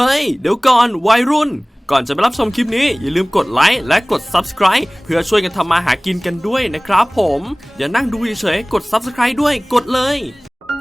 ฮ้ย เดี๋ยวก่อนวัยรุ่น ก่อนจะไปรับชมคลิปนี้ อย่าลืมกดไลค์และกด Subscribe เพื่อช่วยกันทำมาหากินกันด้วยนะครับผม อย่านั่งดูเฉยๆกด Subscribe ด้วยกดเลย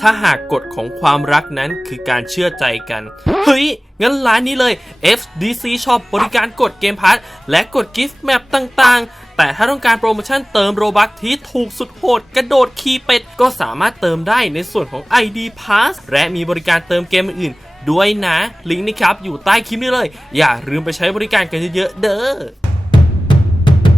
ถ้าหากกฎของความรักนั้นคือการเชื่อใจกัน เฮ้ย งั้นร้านนี้เลย FDC Shop บริการกดเกมพาร์ทและกดกิฟต์แมปต่างๆแต่ถ้าต้องการโปรโมชั่นเติมโรบัคที่ถูกสุดโหดกระโดดคีเป็ด ก็สามารถเติมได้ในส่วนของ ID Pass และมีบริการเติมเกมอื่น ด้วยนะ ลิงก์นี้ครับอยู่ใต้คลิปนี้เลย อย่าลืมไปใช้บริการกันเยอะๆเด้อ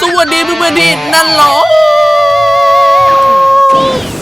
สวัสดีเพื่อนๆที่นั่นหรอ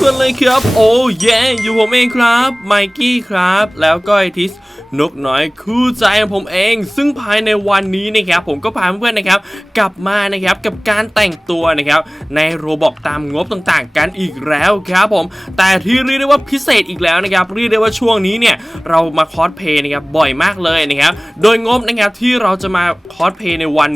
เพื่อนเลยครับ โอ้เย่อยู่ผมเองครับ ไมกี้ครับ แล้วก็ไอทิส นกน้อยคู่ใจของผมเอง ซึ่งภายในวันนี้นะครับผมก็พาเพื่อนๆนะครับ กลับมานะครับกับการแต่งตัวนะครับในโรบอกตามงบต่างๆ กันอีกแล้วครับผม แต่ที่เรียกได้ว่าพิเศษอีกแล้วนะครับเรียกได้ว่าช่วงนี้เนี่ยเรามาคอสเพย์นะครับบ่อยมากเลยนะครับโดยงบนะครับที่เราจะมาคอสเพย์ในวัน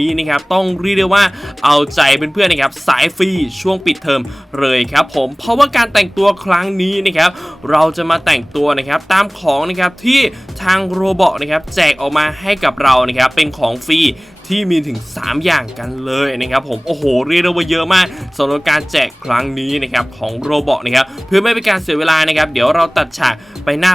นี้นะครับต้องเรียกได้ว่าเอาใจเพื่อนๆนะครับสายฟรีช่วงปิดเทอมเลยครับผมเพราะว่าการแต่งตัวครั้งนี้นะครับเราจะมาแต่งตัวนะครับตามของนะครับที่ทางโรบอทนะครับแจกออกมาให้กับเรานะครับเป็นของฟรีที่มีถึง 3 อย่างกันเลยนะครับผมโอ้โหเรียกได้ว่าเยอะมากสำหรับการแจกครั้งนี้นะครับของโรบอทนะครับเพื่อไม่เป็นการเสียเวลานะครับ เดี๋ยวเราตัดฉากไปหน้า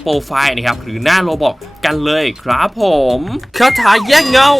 โปรไฟล์นะครับหรือหน้าโรบอทกันเลยครับผมคาถาแยกเงา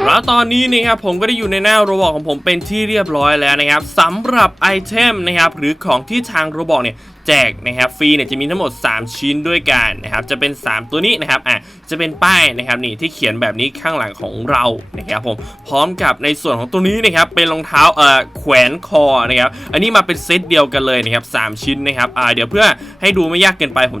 แล้วตอนนี้นะครับผมก็ได้อยู่ในหน้าโรบอทของผมเป็นที่เรียบร้อยแล้วนะครับสำหรับไอเทมนะครับหรือของที่ทางโรบอทเนี่ยแจกนะครับฟรีเนี่ยจะมีทั้งหมด 3 ชิ้นด้วยกันนะครับจะเป็น 3 ตัวนี้นะครับอะจะเป็นป้ายนะครับนี่ที่เขียนแบบนี้ข้างหลังของเรานะครับผมพร้อมกับในส่วนของตัวนี้นะครับเป็นรองเท้าเอ่อแขวนคอนะครับอันนี้มาเป็นเซตเดียวกันเลยนะครับสามชิ้นนะครับอ่าเดี๋ยวเพื่อให้ดูไม่ยากเกินไปผม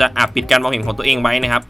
จะอะปิดการมองเห็นของตัวเองไว้นะครับ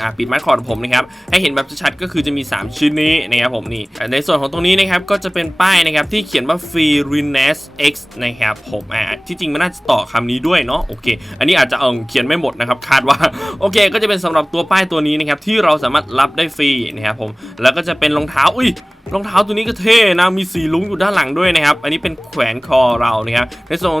อ่าปิดมัดคอร์ดของผมนะครับให้เห็นแบบชัดๆก็คือจะมี 3 ชิ้นนี้นะครับผมนี่ในส่วนของตรงนี้นะครับก็จะเป็นป้ายนะครับที่เขียนว่า Free r e n e s X นะครับผมอ่าที่จริงมันน่าจะต่อคำนี้ด้วยเนาะโอเค อันนี้อาจจะเอาเขียนไม่หมดนะครับคาดว่าโอเค ก็จะเป็นสำหรับตัวป้ายตัวนี้นะครับที่เราสามารถรับได้ฟรีนะครับผมแล้วก็จะเป็นรองเท้าอุ้ย รองเท้าตัวนี้ก็เท่นะมีสีลุ้งอยู่ด้านหลังด้วยนะครับ อันนี้เป็นแขวนคอเรานะครับในส่วนตร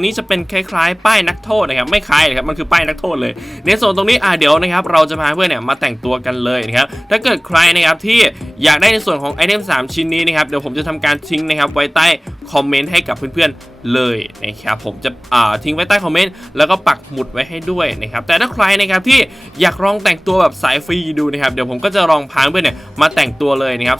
งนี้จะเป็นคล้ายๆ ป้ายนักโทษนะครับไม่คล้ายเลยครับมันคือป้ายนักโทษเลยในส่วนตรงนี้อ่าเดี๋ยวนะครับเราจะพาเพื่อนเนี่ยมาแต่งตัวกันเลยนะครับถ้าเกิดใครนะครับที่อยากได้ในส่วนของไอเทม3 ชิ้นนี้นะครับเดี๋ยวผมจะทำการทิ้งนะครับไว้ใต้คอมเมนต์ให้กับเพื่อนๆเลยนะครับผมจะอ่าทิ้งไว้ใต้คอมเมนต์แล้วก็ปักหมุดไว้ให้ด้วยนะครับแต่ถ้าใครนะครับที่อยากลองแต่งตัวแบบสายฟรีดูนะครับเดี๋ยวผมก็จะลองพาเพื่อนเนี่ยมาแต่งตัวเลยนะครับ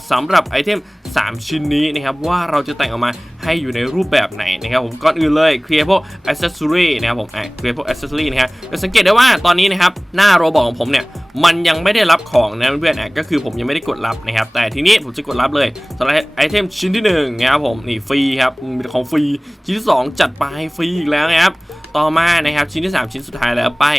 สำหรับไอเทม 3 ชิ้นนี้นะครับว่าเราจะแต่งออกมาให้อยู่ในรูปแบบไหนนะครับผมก่อนอื่นเลยเคลียร์พวกอ c เซ s ซอรีนะครับผมอะเคลียร์พวกอ c เซ s ซอรีนะครับจะสังเกตได้ว่าตอนนี้นะครับหน้าโรบอทของผมเนี่ยมันยังไม่ได้รับของนะเพื่อนๆอะก็คือผมยังไม่ได้กดรับนะครับแต่ทีนี้ผมจะกดรับเลยสำหรับไอเทมชิ้นที่1นะครับผมนี่ฟรีครับเป็นของฟรีชิ้นที่ 2 จัดไปฟรีอีกแล้วนะครับ ต่อมานะครับชิ้นที่ 3 ชิ้นสุดท้ายแล้วป้าย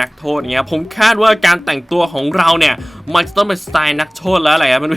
นักโทษเนี่ยผมคาดว่าการแต่งตัวของเราเนี่ยมันจะต้องเป็นสไตล์นักโทษแล้วอะไรครับมัน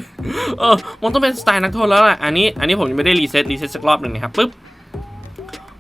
เออมันต้องเป็นสไตล์นักโทษแล้วแหละอันนี้อันนี้ผมยังไม่ได้รีเซ็ตรีเซ็ตสักรอบหนึ่งนะครับปึ๊บ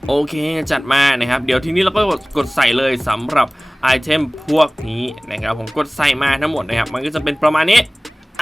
โอเคจัดมานะครับ เดี๋ยวทีนี้เราก็กดกดใส่เลยสำหรับไอเทมพวกนี้นะครับผมกดใส่มาทั้งหมดนะครับ มันก็จะเป็นประมาณนี้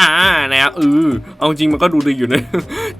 อ่านะครับเออเอาจริงมันก็ดูดีอยู่นะ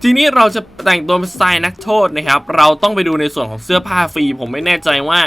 ทีนี้เราจะแต่งตัวเป็นสไตล์นักโทษนะครับ เราต้องไปดูในส่วนของเสื้อผ้าฟรี ผมไม่แน่ใจว่า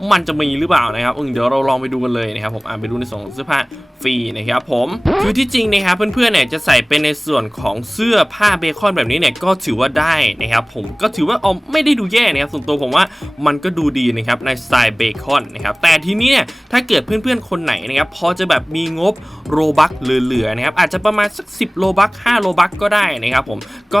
มันจะมีหรือเปล่านะครับเออเดี๋ยวเราลองไปดูกันเลยนะครับผมอ่าไปดูในส่วนของเสื้อผ้าฟรีนะครับผมคือที่จริงนะครับเพื่อนๆเนี่ยจะใส่เป็นในส่วนของเสื้อผ้าเบคอนแบบนี้เนี่ยก็ถือว่าได้นะครับผมก็ถือว่าเอาไม่ได้ดูแย่นะครับส่วนตัวผมว่ามันก็ดูดีนะครับในสไตล์เบคอนนะครับแต่ทีนี้เนี่ยถ้าเกิดเพื่อนๆคนไหนนะครับพอจะแบบมีงบโรบัคเหลือๆนะครับอาจจะประมาณสัก 10 โลบัค5โลบัคก็ได้นะครับผมก็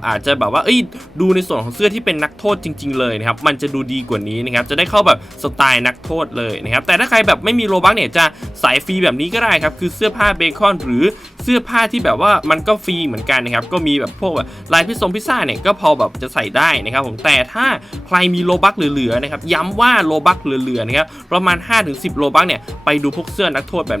อาจจะแบบว่าเอ้ยดูในส่วนของเสื้อที่เป็นนักโทษจริง ๆ เลยนะครับมันจะดูดีกว่านี้นะครับจะได้เข้าแบบสไตล์นักโทษเลยนะครับแต่ถ้าใครแบบไม่มีโลบัคเนี่ยจะสายฟรีแบบนี้ก็ได้ครับคือเสื้อผ้าเบคอนหรือ สื้อผ้าที่แบบว่ามันก็ฟรีเหมือนกันนะครับก็มีแบบพวกแบบลายพิซซงพิซซ่าเนี่ยก็พอแบบจะใส่ได้นะครับผมแต่ถ้าใครมีโลบักเหลือๆนะครับย้ำว่าโลบักเหลือๆนะครับประมาณ 5-10 โลบักเนี่ยไปดูพวกเสื้อนักโทษแบบ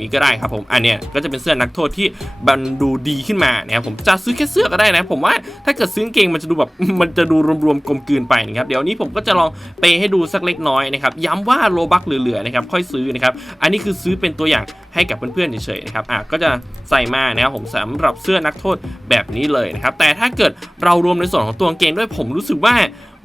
นี้ก็ได้ครับผมอันเนี้ยก็จะเป็นเสื้อนักโทษที่มันดูดีขึ้นมานะครับผมจะซื้อแค่เสื้อก็ได้นะผมว่าถ้าเกิดซื้อเกงมันจะดูแบบมันจะดูรวมๆกลมกลืนไปนะครับเดี๋ยวนี้ผมก็จะลองเปย์ให้ดูสักเล็กน้อยนะครับย้ำว่าโลบักเหลือๆนะครับค่อยซื้อนะครับอันนี้คือซื้อเป็นตัวอย่าง ให้กับเพื่อนๆเฉยๆนะครับอะก็จะใส่มานะครับผมสำหรับเสื้อนักโทษแบบนี้เลยนะครับแต่ถ้าเกิดเรารวมในส่วนของตัวกางเกงด้วยผมรู้สึกว่า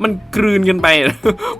มันกลืนกันไป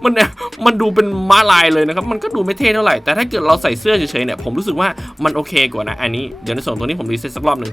มันเนี่ยมันดูเป็นม้าลายเลยนะครับ มันก็ดูไม่เท่เท่าไหร่ แต่ถ้าเกิดเราใส่เสื้อเฉยๆเนี่ย ผมรู้สึกว่ามันโอเคกว่านะ อันนี้ เดี๋ยวในส่วนตัวนี้ผมรีเซ็ตสักรอบหนึ่ง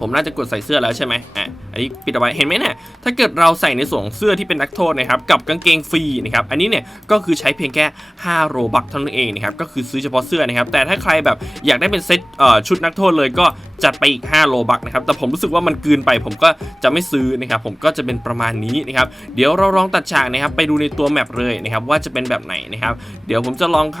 ผมน่าจะกดใส่เสื้อแล้วใช่ไหมอะอันนี้ปิดเอาไว้เห็นไหมเนี่ยถ้าเกิดเราใส่ในส่วนของเสื้อที่เป็นนักโทษนะครับกับกางเกงฟรีนะครับอันนี้เนี่ยก็คือใช้เพียงแค่5โรบักเท่านั้นเองนะครับก็คือซื้อเฉพาะเสื้อนะครับแต่ถ้าใครแบบอยากได้เป็นเซตชุดนักโทษเลยก็จัดไปอีก 5 โลบักนะครับ แต่ผมรู้สึกว่ามันเกินไป ผมก็จะไม่ซื้อนะครับ ผมก็จะเป็นประมาณนี้นะครับ เดี๋ยวเราลองตัดฉากนะครับ ไปดูในตัวแมปเลยนะครับ ว่าจะเป็นแบบไหนนะครับ เดี๋ยวผมจะลองเ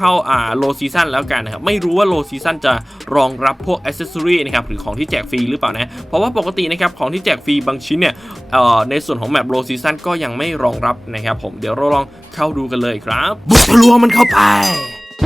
ข้าอ่าโลซีซันแล้วกันนะครับ ไม่รู้ว่าโลซีซันจะรองรับพวกอ c เซสซอรีนะครับ หรือของที่แจกฟรีหรือเปล่านะ เพราะว่าปกตินะครับ ของที่แจกฟรีบางชิ้นเนี่ยเอ่อในส่วนของแมปโลซีซันก็ยังไม่รองรับนะครับ ผม เดี๋ยวเราลองเข้าดูกันเลยครับ บุกทะลวงมันเข้าไป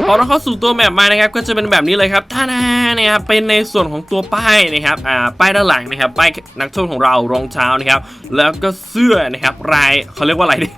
พอเราเข้าสู่ตัวแมปมานะครับก็จะเป็นแบบนี้เลยครับท่านานะครับเป็นในส่วนของตัวป้ายนะครับอ่าป้ายด้านหลังนะครับป้ายนักโทษของเรารองเท้านะครับแล้วก็เสื้อนะครับลายเขาเรียกว่าอะไรดิ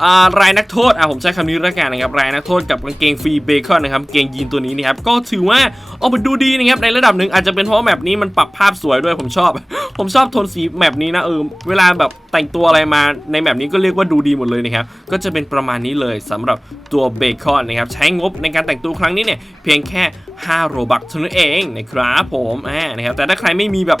อ่ารายนักโทษอะผมใช้คำนี้แล้วกันนะครับรายนักโทษกับกางเกงฟรีเบคอนนะครับเกงยีนตัวนี้นะครับก็ถือว่าเอามาดูดีนะครับในระดับหนึ่งอาจจะเป็นเพราะแมปนี้มันปรับภาพสวยด้วยผมชอบ ผมชอบโทนสีแมปนี้นะเออเวลาแบบแต่งตัวอะไรมาในแมปนี้ก็เรียกว่าดูดีหมดเลยนะครับก็จะเป็นประมาณนี้เลยสำหรับตัวเบคอนนะครับใช้งบในการแต่งตัวครั้งนี้เนี่ยเพียงแค่ 5 โรบักเท่านั้นเองนะครับผมอ่านะครับแต่ถ้าใครไม่มีแบบ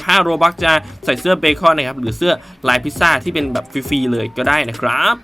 5 โรบักจะใส่เสื้อเบคอนนะครับหรือเสื้อลายพิซซ่าที่เป็นแบบฟรีๆเลยก็ได้นะครับ